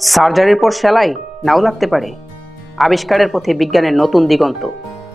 সার্জারির পর সেলাই নাও লাগতে পারে। আবিষ্কারের পথে বিজ্ঞানের নতুন দিগন্ত,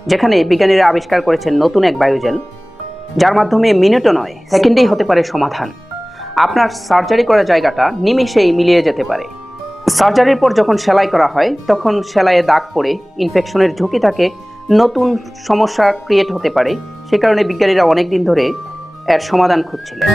যেখানে বিজ্ঞানীরা আবিষ্কার করেছেন নতুন এক বায়োজেল, যার মাধ্যমে মিনিটও নয়, সেকেন্ডেই হতে পারে সমাধান। আপনার সার্জারি করা জায়গাটা নিমেষেই মিলিয়ে যেতে পারে। সার্জারির পর যখন সেলাই করা হয়, তখন সেলাইয়ে দাগ পড়ে, ইনফেকশনের ঝুঁকি থাকে, নতুন সমস্যা ক্রিয়েট হতে পারে। সে কারণে বিজ্ঞানীরা অনেক দিন ধরে এর সমাধান খুঁজছিলেন।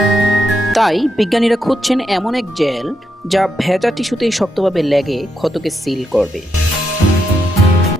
তাই বিজ্ঞানীরা খুঁজছেন এমন এক জেল যা ভেজা টিস্যুতেই শক্তভাবে লেগে ক্ষতকে সিল করবে।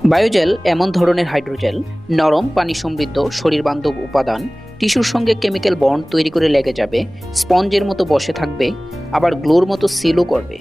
বায়োজেল এমন ধরনের হাইড্রোজেল, নরম, পানি সমৃদ্ধ শরীর বান্ধব উপাদান, টিস্যুর সঙ্গে কেমিক্যাল বন্ড তৈরি করে লেগে যাবে, স্পঞ্জের মতো বসে থাকবে, আবার গ্লোর মতো সিলও করবে।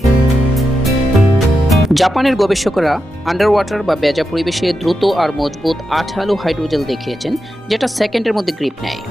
জাপানের গবেষকরা আন্ডার ওয়াটার বা বেজা পরিবেশে দ্রুত আর মজবুত আঠালো হাইড্রোজেল দেখিয়েছেন, যেটা সেকেন্ডের মধ্যে গ্রিপ নেয়।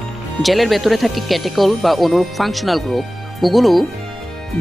জেলের ভেতরে থাকে ক্যাটেকল বা অনুরূপ ফাংশনাল গ্রুপ ওগুলো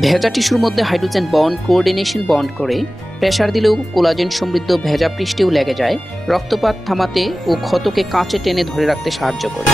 ভেজা টিস্যুর মধ্যে হাইড্রোজেন বন্ড, কোঅর্ডিনেশন বন্ড করে প্রেসার দিলেও কোলাজেন সমৃদ্ধ ভেজা পৃষ্ঠেও লেগে যায়, রক্তপাত থামাতে ও ক্ষতকে কাঁচে টেনে ধরে রাখতে সাহায্য করে।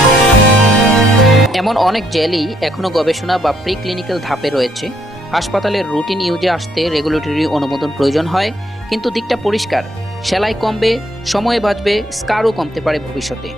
এমন অনেক জেলই এখনও গবেষণা বা প্রি ক্লিনিক্যাল ধাপে রয়েছে। হাসপাতালের রুটিন ইউজে আসতে রেগুলেটরি অনুমোদন প্রয়োজন হয়, কিন্তু দিকটা পরিষ্কার। সেলাই কমবে, সময় বাঁচবে, স্কারও কমতে পারে ভবিষ্যতে।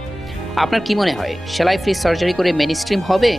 আপনার কি মনে হয়, সেলাই ফ্রি সার্জারি করে মেনিস্ট্রিম হবে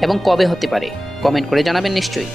এবং কবে হতে পারে? কমেন্ট করে জানাবেন নিশ্চয়ই।